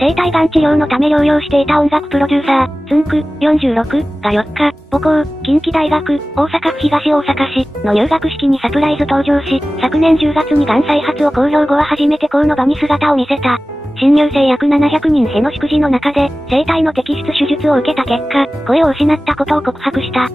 生体がん治療のため療養していた音楽プロデューサー、つんく、46が4日、母校、近畿大学、大阪府東大阪市の入学式にサプライズ登場し、昨年10月にがん再発を公表後は初めて校の場に姿を見せた。新入生約700人への祝辞の中で、生体の摘出手術を受けた結果、声を失ったことを告白した。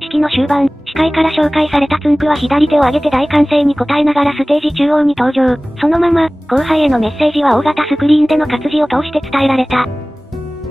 式の終盤、司会から紹介されたつんくは左手を上げて大歓声に応えながらステージ中央に登場。そのまま、後輩へのメッセージは大型スクリーンでの活字を通して伝えられた。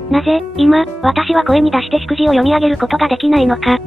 なぜ、今、私は声に出して祝辞を読み上げることができないのか。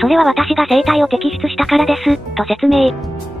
それは私が生体を摘出したからです、と説明。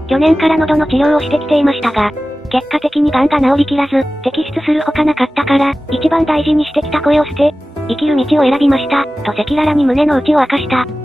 去年から喉の治療をしてきていましたが、結果的に癌が治りきらず、摘出するほかなかったから、一番大事にしてきた声を捨て、生きる道を選びました、と赤裸々に胸の内を明かした。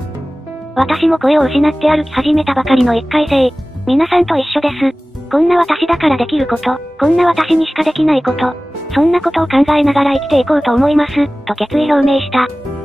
私も声を失って歩き始めたばかりの一回生。皆さんと一緒です。こんな私だからできること、こんな私にしかできないこと、そんなことを考えながら生きていこうと思います、と決意表明した。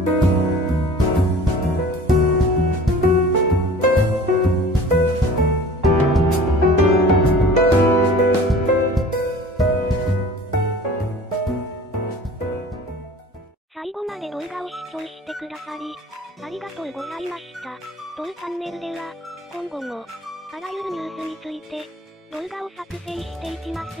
後まで動画を視聴してくださり、ありがとうございました。当チャンネルでは、今後も、あらゆるニュースについて、動画を作成していきます。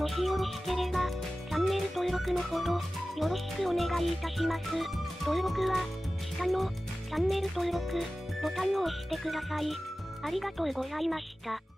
もしよろしければ、チャンネル登録のほど、よろしくお願いいたします。登録は、下の、チャンネル登録、ボタンを押してください。ありがとうございました。